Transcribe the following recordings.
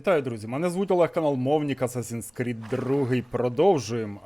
Вітаю, друзі! Мене звуть Олег канал Мовник Assassin's Creed 2. Продовжуємо.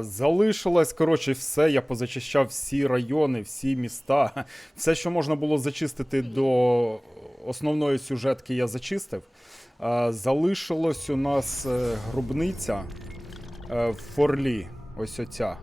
Залишилось, коротше, все. Я позачищав всі райони, всі міста. Все, що можна було зачистити до основної сюжетки, я зачистив. А, залишилось у нас е, гробниця е, в Форлі. Ось оця.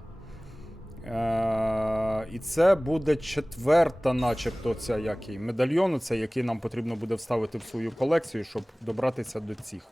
Е, і це буде четверта, начебто, ця як її, медальйон, це який нам потрібно буде вставити в свою колекцію, щоб добратися до цих.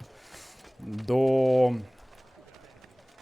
До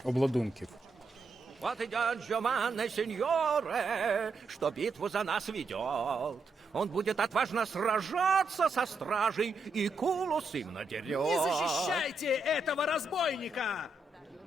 обладунків. Вот идет Джоманне, сеньоре, что битву за нас ведет. Он будет отважно сражаться со стражей и кулус им надерет. Не защищайте этого разбойника!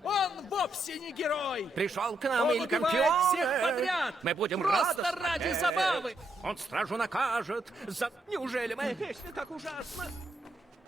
Он вовсе не герой! Пришел к нам Он Иль убивает Кампионе. всех подряд! Мы будем Просто радостно ради петь. забавы! Он стражу накажет. За... Неужели моя песня так ужасна?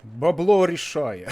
Бабло рішає.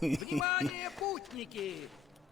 Внимание, путники!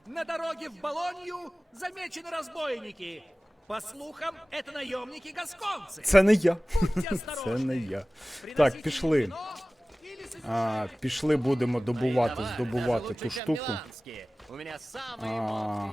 На дороге в Болонью замечены разбойники. По слухам, это наемники-гасконцы. Це не я. Будьте Це осторожны. не я. Приносите Так, им пішли. вино или А, защищайте. пішли, будемо добувати, Давай, здобувати даже ту лучше, чем штуку. миланские. У меня самые А.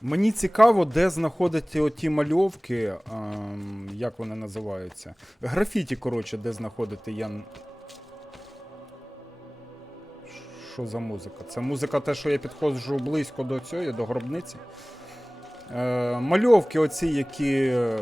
Мені цікаво, де знаходити оті мальовки, ем, як вони називаються. Графіті, коротше, де знаходити я. Що за музика? Це музика те, що я підходжу близько до цього, до гробниці. Е, мальовки оці, які е,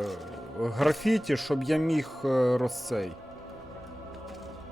графіті, щоб я міг е, розцей.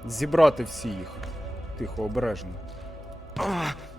Зібрати всі їх. Тихо, обережно.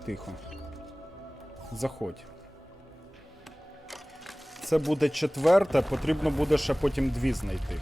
Тихо. Заходь. Це буде четверте, потрібно буде ще потім дві знайти.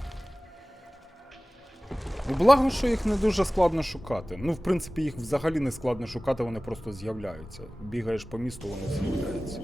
Благо, що їх не дуже складно шукати. Ну, в принципі, їх взагалі не складно шукати, вони просто з'являються. Бігаєш по місту, вони з'являються.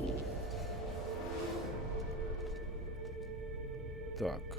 Так.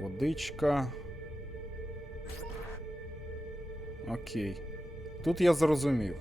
Водичка. Окей. Тут я зрозумів.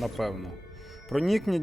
Напевно. Проникніть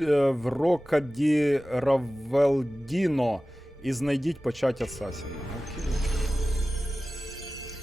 е, в Рока Ді Равелдіно і знайдіть почать Асасіна. Окей.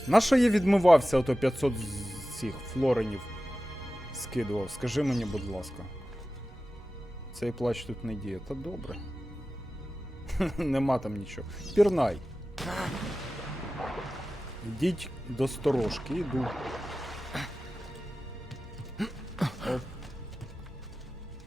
На що я відмивався, ото 500 з цих флоренів скидував? Скажи мені, будь ласка. Цей плач тут не діє. Та добре. Нема там нічого. Пірнай. Йдіть до сторожки, іду.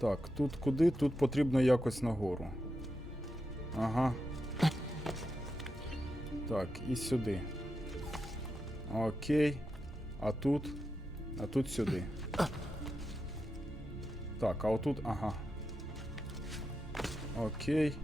Так, тут куди? Тут потрібно якось нагору. Ага. Так, і сюди. Окей. А тут. А тут сюди. Так, а отут. Ага. Окей.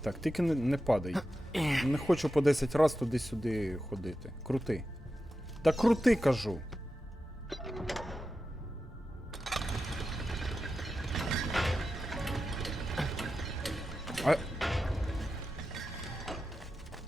Так, тільки не, не падай. Не хочу по 10 раз туди-сюди ходити. Крути. Та крути, кажу.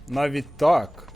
Навіть так.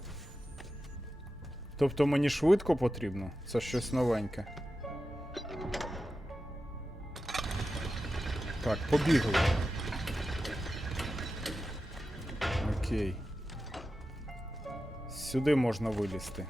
Тобто мені швидко потрібно? Це щось новеньке. Так, побігли. Окей. Сюди можна вилізти.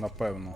Напевно.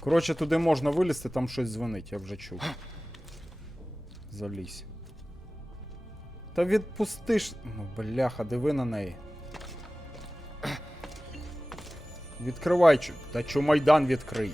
Коротше, туди можна вилізти, там щось дзвонить, я вже чув. Залізь. Та відпусти ж. Ну, бляха, диви на неї. Відкривай. Та чу майдан відкрий.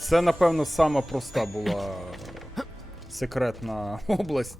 Це, напевно, сама проста була секретна область.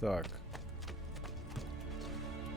Так.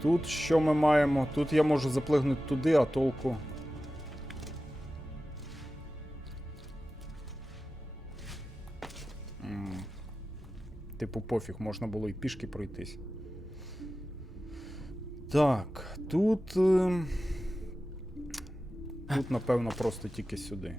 Тут що ми маємо? Тут я можу заплигнути туди, а толку. Типу, пофіг, можна було і пішки пройтись. Так, тут. ем, Тут, напевно, просто тільки сюди.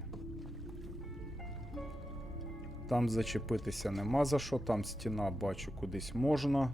Там зачепитися нема за що, там стіна бачу кудись можна.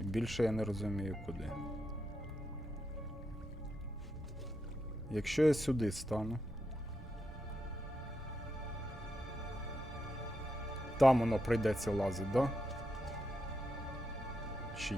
Більше я не розумію куди. Якщо я сюди стану. Там воно прийдеться лазить, да? Чи?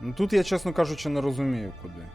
Ну тут я, чесно кажучи, не розумію куди.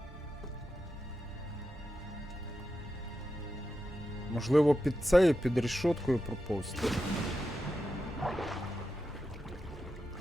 Можливо, під цією, під рішоткою проповзти.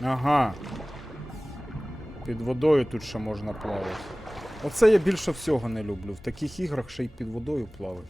Ага. Під водою тут ще можна плавати. Оце я більше всього не люблю. В таких іграх ще й під водою плавати.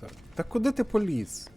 Так. Та куди ти поліз?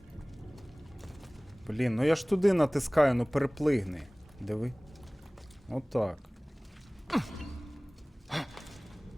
Блін, ну я ж туди натискаю, ну переплигни. Диви. Отак.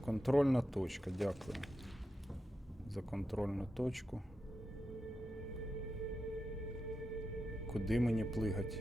Контрольна точка, дякую. За контрольну точку. Куди мені плигать?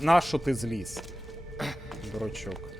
Нащо ти зліз? Дурачок.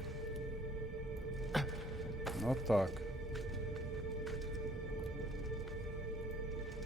Отак.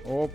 Оп.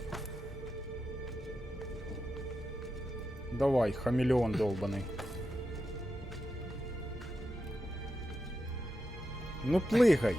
Давай, хамелеон долбаний. Ну плигай.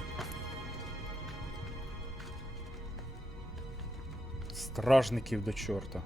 Стражників до чорта.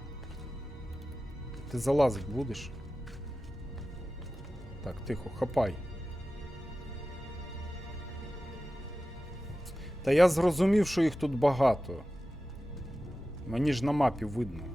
Ти залазить будеш? Так, тихо, хапай. Та я зрозумів, що їх тут багато. Мені ж на мапі видно.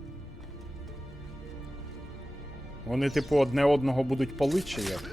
Вони, типу, одне одного будуть палити як?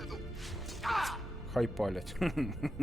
Хай палять.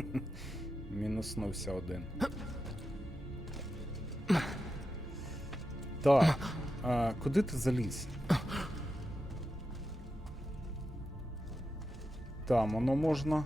Мінуснувся один. Так. А, куди ти заліз? Там воно можна.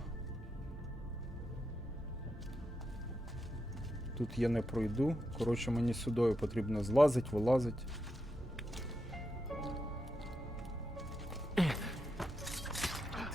Тут я не пройду. Коротше, мені сюди потрібно злазить, вилазить.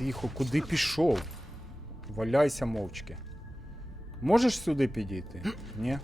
Тихо, куди пішов? Валяйся мовчки. Можеш сюди підійти? Ні?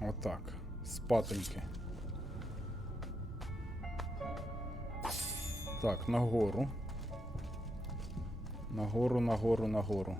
Отак. Спатоньки. Так, нагору. Нагору, нагору, нагору.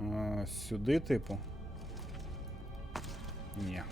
А, сюди, типу. Ні.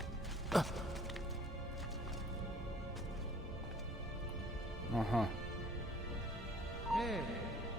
Ага.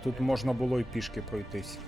Тут можна було і пішки пройтись.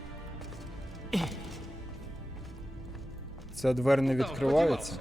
Ця двер не відкривається.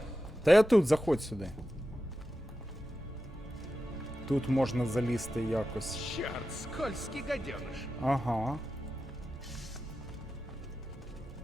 Та я тут, заходь сюди. Тут можна залізти якось. Черт, скользкий гаденыш. Ага.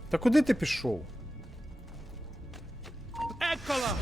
Та куди ти пішов? Эккола!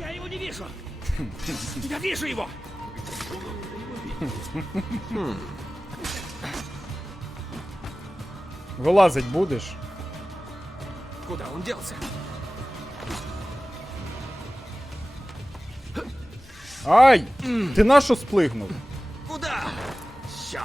Я его не вижу! Я вижу его! Вилазить будеш? Куда он делся? Ай! Ти на що сплигнув? Куда? Черт!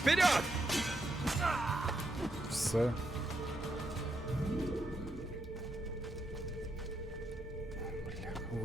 Вперед! Все.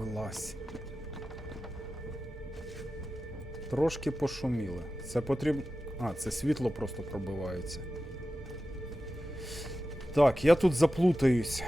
Вилазь. Трошки пошуміли. Це потрібно. А, це світло просто пробивається. Так, я тут заплутаюсь.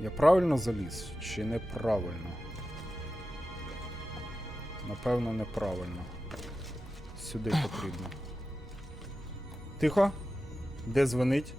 Я правильно заліз чи неправильно? Напевно, неправильно. Сюди потрібно. Тихо. Де дзвонить?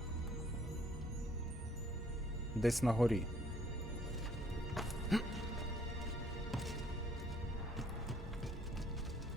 Десь на горі.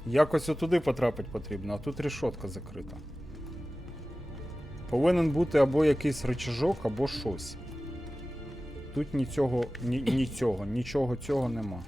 Якось отуди потрапити потрібно, а тут решотка закрита. Повинен бути або якийсь рычажок, або щось. Тут нічого, ні, ні цього, нічого цього нема.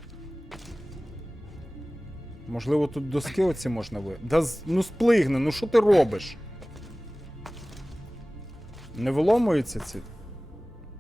Можливо, тут доски оці можна ви. Да ну сплигни, ну що ти робиш? Не виломуються ці.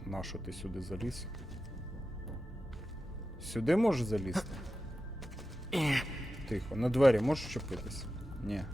Нащо ти сюди заліз? Сюди можеш залізти? Тихо, на двері можеш чепитись? Ні.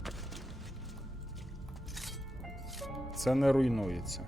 Це не руйнується.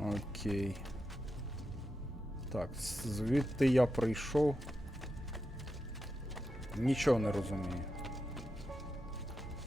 Окей. Так, звідти я прийшов. Нічого не розумію.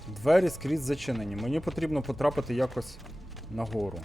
Двері скрізь зачинені. Мені потрібно потрапити якось нагору.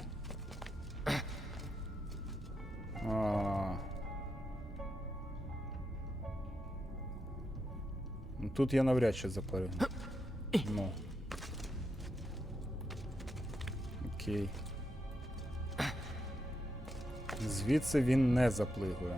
А... Тут я навряд чи запригну. Ну. Окей. Звідси він не заплигує.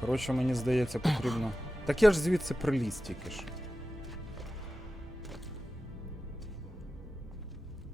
Коротше, мені здається, потрібно. Так я ж звідси приліз тільки ж.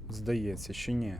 Здається, чи ні.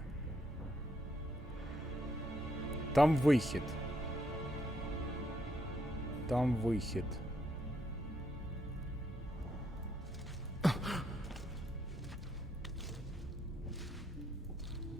Там вихід. Там вихід.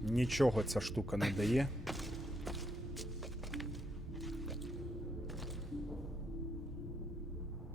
Нічого ця штука не дає.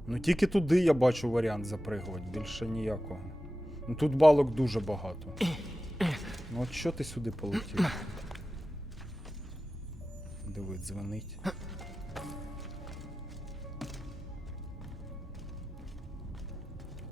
Ну тільки туди я бачу варіант запригувати, більше ніякого. Ну тут балок дуже багато. Ну от що ти сюди полетів? Диви, дзвонить.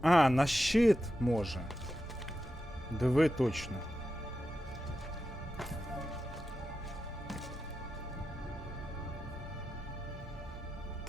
А, на щит може. Диви точно.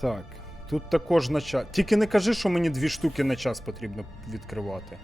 Так, тут також на час. Тільки не кажи, що мені дві штуки на час потрібно відкривати.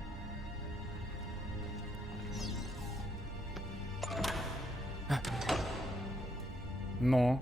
Ну.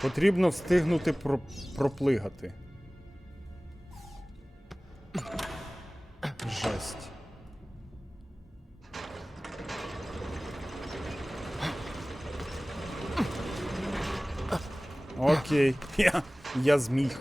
Потрібно встигнути про... проплигати. Жесть. Окей. Я, я зміг.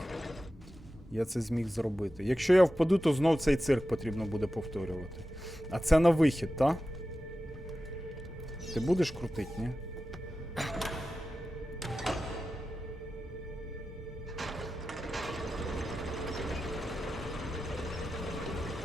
Я це зміг зробити. Якщо я впаду, то знов цей цирк потрібно буде повторювати. А це на вихід, та? Ти будеш крутити, ні?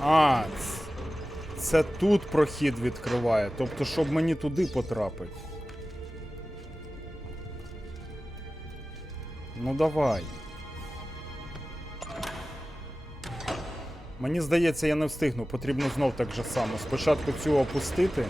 А, це тут прохід відкриває. Тобто, щоб мені туди потрапити. Ну давай. Мені здається, я не встигну. Потрібно знов так же само. Спочатку цю опустити.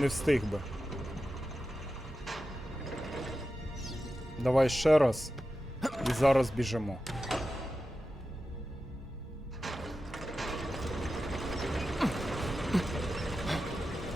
Не встиг би. Давай ще раз. І зараз біжимо.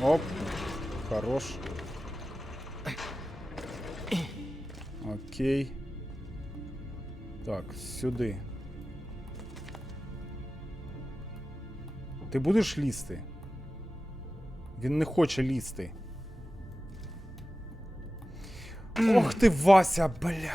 Оп. Хорош. Окей. Так, сюди. Ти будеш лізти? Він не хоче лізти. Ох ти, Вася, бля.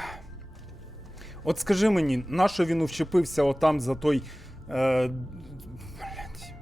От скажи мені, нащо він вчепився отам за той. Е, блядь,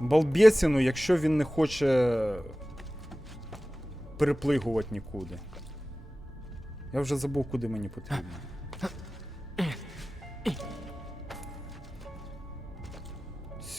балбєсіну, якщо він не хоче переплигувати нікуди. Я вже забув, куди мені потрібно.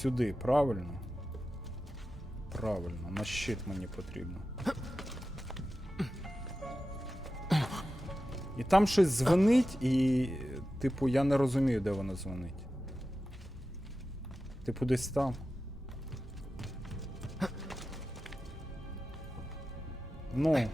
Сюди, правильно? Правильно, на щит мені потрібно. І там щось дзвонить, і, типу, я не розумію, де воно дзвонить. Типу, десь там. Ну.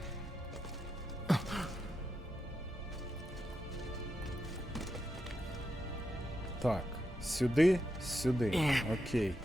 Так, сюди, сюди. Окей.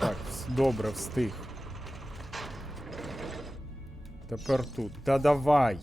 Так, добре, встиг. Тепер тут. Та давай.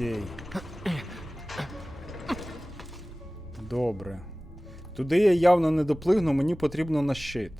Окей. Добре. Туди я явно не доплигну, мені потрібно на щит.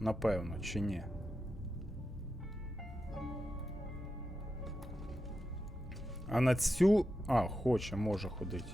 Напевно, чи ні. А на цю. А, хоче, може ходити.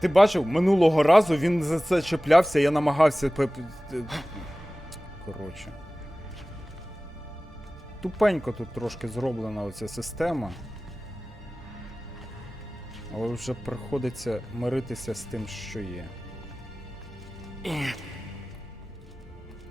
Ти бачив, минулого разу він за це чіплявся, я намагався. Коротше. Тупенько тут трошки зроблена оця система. Але вже приходиться миритися з тим, що є.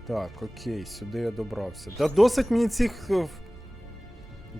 Так, окей, сюди я добрався. Та досить мені цих. е,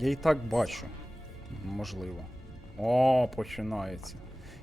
Я і так бачу. Можливо. О, починається.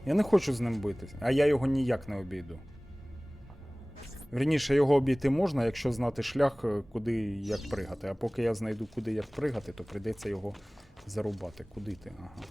Я не хочу з ним битися, а я його ніяк не обійду. Вірніше, його обійти можна, якщо знати шлях, е, куди як пригати. А поки я знайду, куди як пригати, то прийдеться його зарубати. Куди ти? Ага.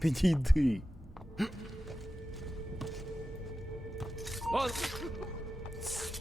Підійди.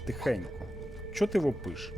Тихенько. Чо ти вопиш?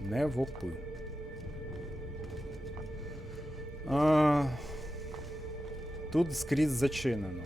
Не вопи. А, тут скрізь зачинено.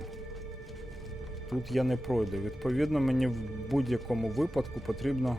Тут я не пройду. Відповідно, мені в будь-якому випадку потрібно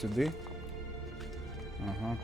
сюди. Ага.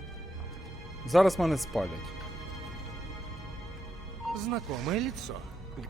Зараз мене спалять. Знакомое лицо.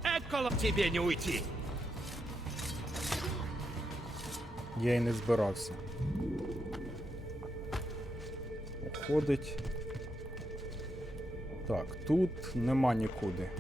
Эколо тебе не уйти. Я і не збирався. Уходить. Так, тут нема нікуди.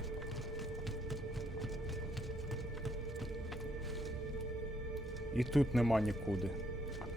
І тут нема нікуди.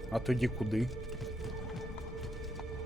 А тоді куди?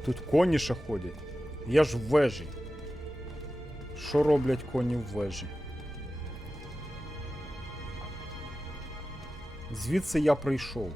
Тут коні ще ходять. Я ж в вежі. Що роблять коні в вежі? Звідси я прийшов.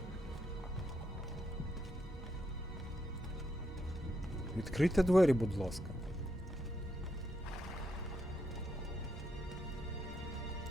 Відкрийте двері, будь ласка.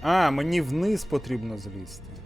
А, мені вниз потрібно злізти.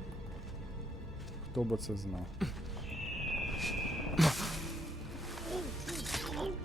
Хто би це знав?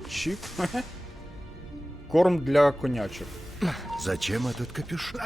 Чик. Корм для конячок. Зачем этот капюшон?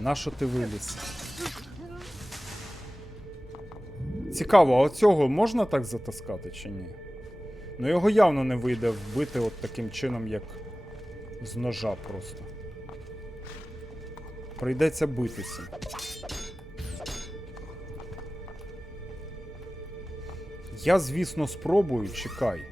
На що ти виліз? Цікаво, а оцього можна так затаскати чи ні? Ну його явно не вийде вбити от таким чином, як з ножа просто. Прийдеться битися. Я, звісно, спробую, чекай.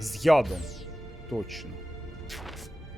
З ядом. Точно.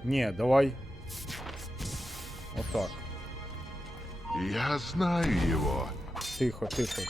Ні, давай. Отак. Я знаю его. Тихо, тихо.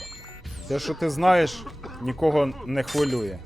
Те, що ти знаєш, нікого не хвилює.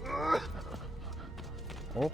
Оп.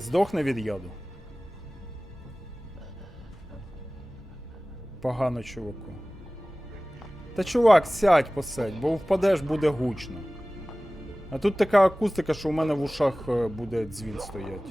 Здохне від яду. Погано, чуваку. Та чувак, сядь посадь, бо впадеш буде гучно. А тут така акустика, що у мене в ушах е, буде дзвін стоять.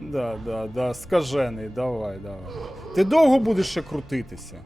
Да, да, да, скажений, давай, давай. Ти довго будеш ще крутитися?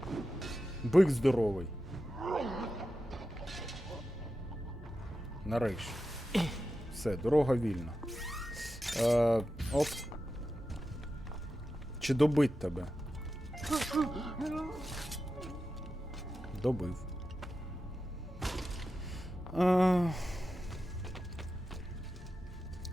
Бик здоровий. Нарешті. Все, дорога вільна. Е, оп. Чи добить тебе? Добив. Е,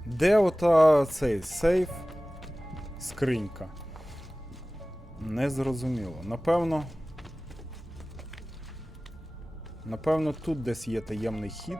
де ота цей сейф? Скринька. Не зрозуміло. Напевно. Напевно, тут десь є таємний хід.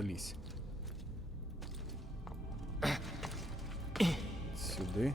Залізь. Сюди.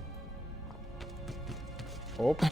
Оп.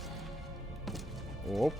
Оп.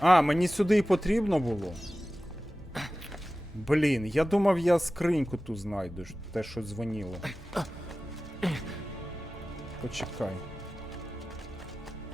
А, мені сюди і потрібно було. Блін, я думав, я скриньку ту знайду, те, що дзвоніло. Почекай.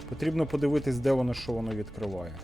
Потрібно подивитись, де воно, що воно відкриває.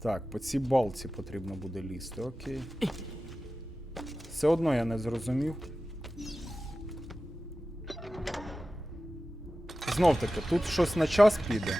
Так, по цій балці потрібно буде лізти, окей. Все одно я не зрозумів. Знов таки, тут щось на час піде.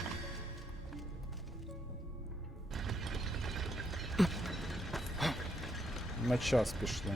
На час пішли.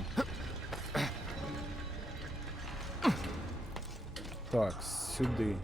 Так, сюди.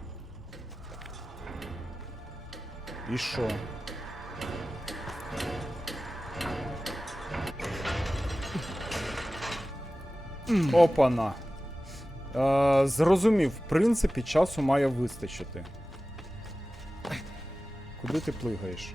І що? Опана. Е, зрозумів, в принципі, часу має вистачити. Куди ти плигаєш?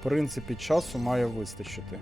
В принципі, часу має вистачити.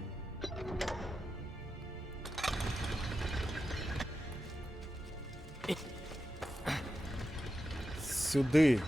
Сюди.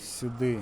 Сюди.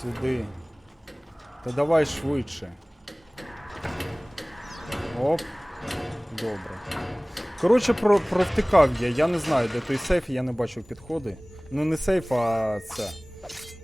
Сюди. Та давай швидше. Оп. Добре. Коротше, про, провтикав я. Я не знаю, де той сейф, я не бачив підходи. Ну, не сейф, а це.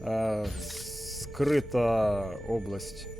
Е, скрита область.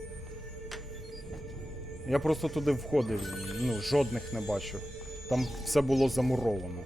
Я просто туди входив, ну, жодних не бачив. Там все було замуровано.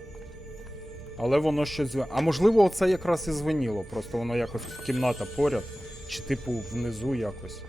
Але воно щось. А можливо, оце якраз і звеніло. Просто воно якось кімната поряд. Чи типу внизу якось.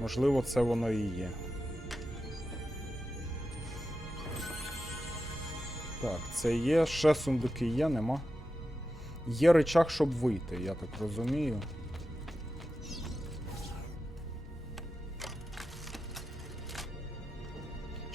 Можливо, це воно і є. Так, це є. Ще сундуки є, нема. Є речах, щоб вийти, я так розумію.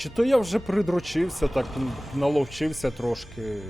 Чи то я вже придрочився, так наловчився трошки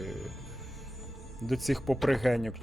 до цих попригеньок.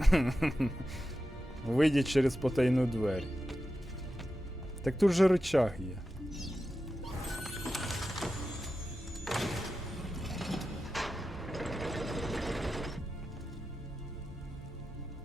Вийдіть через потайну двері. Так тут же рычаг є.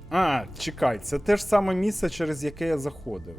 А, чекай, це те ж саме місце, через яке я заходив.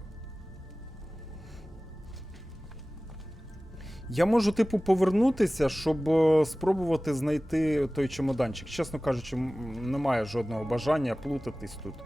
Я можу, типу, повернутися, щоб е, спробувати знайти той чемоданчик. Чесно кажучи, немає жодного бажання плутатись тут. Е,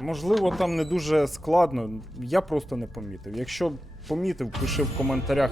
Можливо, там не дуже складно, я просто не помітив. Якщо помітив, пиши в коментарях,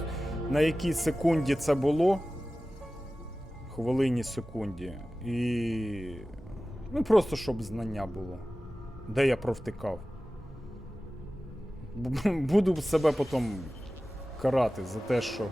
на якій секунді це було. Хвилині секунді. І. Ну, просто щоб знання було. Де я провтикав. Буду себе потім карати за те, що.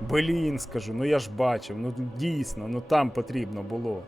Блін, скажу, ну я ж бачив, ну дійсно, ну там потрібно було.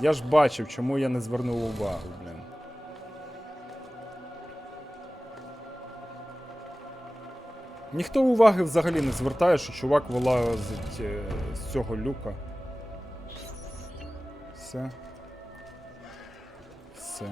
Я ж бачив, чому я не звернув увагу, блін. Ніхто уваги взагалі не звертає, що чувак вилазить е, з цього люка. Все. Все.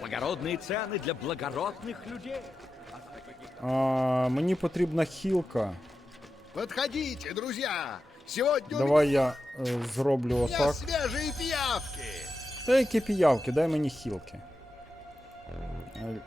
Благородные цены для благородных людей. А, мені потрібна хілка. Подходите, друзья! Сегодня Давай я е, зроблю отак. свежие пиявки! Та які піявки, дай мені хілки.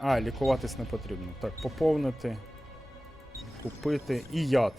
А, лікуватись не потрібно. Так, поповнити. Купити. І яд.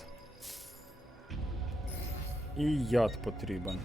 І яд потрібен.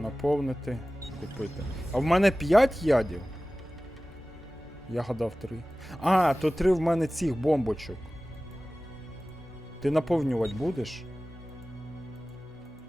Наповнити, купити. А в мене 5 ядів. Я гадав 3. А, то 3 в мене цих бомбочок. Ти наповнювати будеш?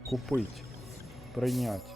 Купить. Прийняти.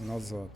Назад.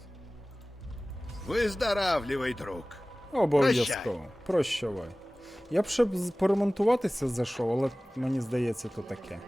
Выздоравливай, друг! Обов'язково. Прощавай. Я б ще поремонтуватися зайшов, але мені здається, то таке.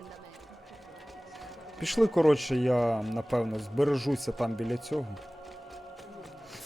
Пішли, коротше, я напевно збережуся там біля цього.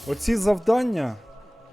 Оці завдання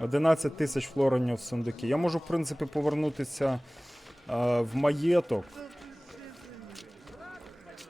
11 тисяч флоренів в сундуки. Я можу, в принципі, повернутися е, в маєток.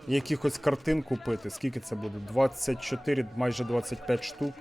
Якихось картин купити. Скільки це буде? 24, майже 25 штук.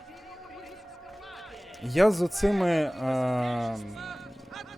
Я з оцими е,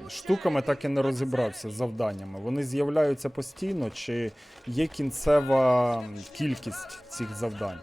штуками так і не розібрався з завданнями. Вони з'являються постійно, чи є кінцева кількість цих завдань.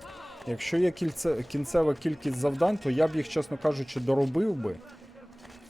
Якщо є кільце, кінцева кількість завдань, то я б їх, чесно кажучи, доробив би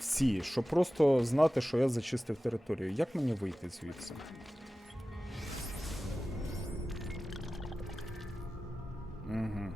всі, щоб просто знати, що я зачистив територію. Як мені вийти звідси? Угу.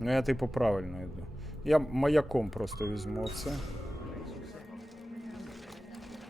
Ну я типу правильно йду. Я маяком просто візьму оце.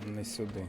Не сюди.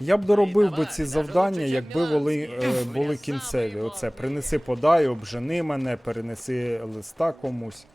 Я б доробив би ці завдання, якби були, е, були кінцеві. Оце принеси подай, обжени мене, перенеси листа комусь.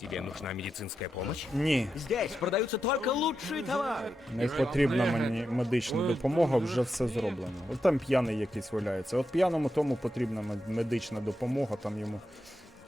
Тебе нужна медицинская помощь? Ні, Здесь продаются только лучшие товары. не потрібна мені медична допомога, вже все зроблено. От там п'яний якийсь валяється. От п'яному тому потрібна медична допомога, там йому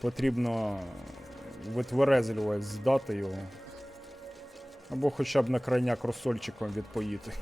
потрібно витверезлювати, здати його. Або хоча б на крайняк розсольчиком відпоїти.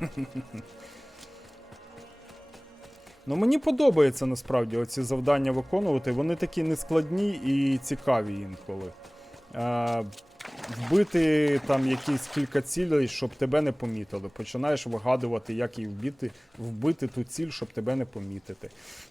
Ну мені подобається насправді оці завдання виконувати. Вони такі нескладні і цікаві інколи. Е, вбити там якісь кілька цілей, щоб тебе не помітили. Починаєш вигадувати, як її вбити, вбити ту ціль, щоб тебе не помітити.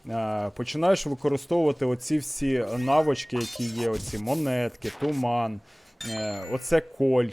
Е, починаєш використовувати оці всі навички, які є, оці монетки, туман, е, оце коль.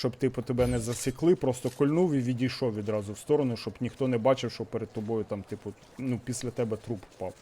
Щоб типу тебе не засікли, просто кольнув і відійшов відразу в сторону, щоб ніхто не бачив, що перед тобою там, типу, ну, після тебе труп впав.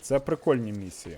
Це прикольні місії.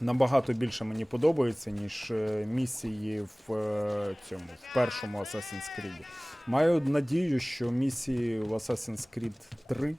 Набагато більше мені подобається, ніж е, місії в е, цьому в першому Assassin's Creed. Маю надію, що місії в Assassin's Creed 3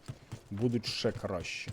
будуть ще кращі.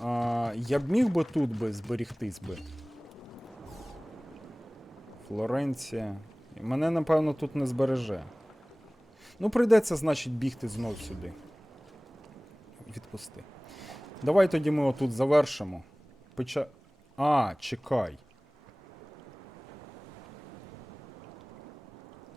А, я б міг би тут би зберігтись би. Флоренція. Мене, напевно, тут не збереже. Ну, прийдеться, значить, бігти знов сюди. Відпусти. Давай тоді ми отут завершимо. Печа... А, чекай.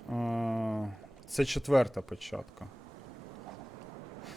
А, це четверта печатка.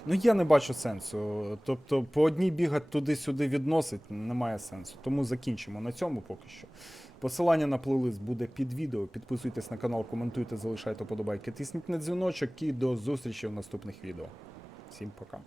Ну, я не бачу сенсу. Тобто, по одній бігати туди-сюди відносить немає сенсу. Тому закінчимо на цьому поки що. Посилання на плейлист буде під відео. Підписуйтесь на канал, коментуйте, залишайте подобайки, тисніть на дзвіночок і до зустрічі в наступних відео. Всім пока.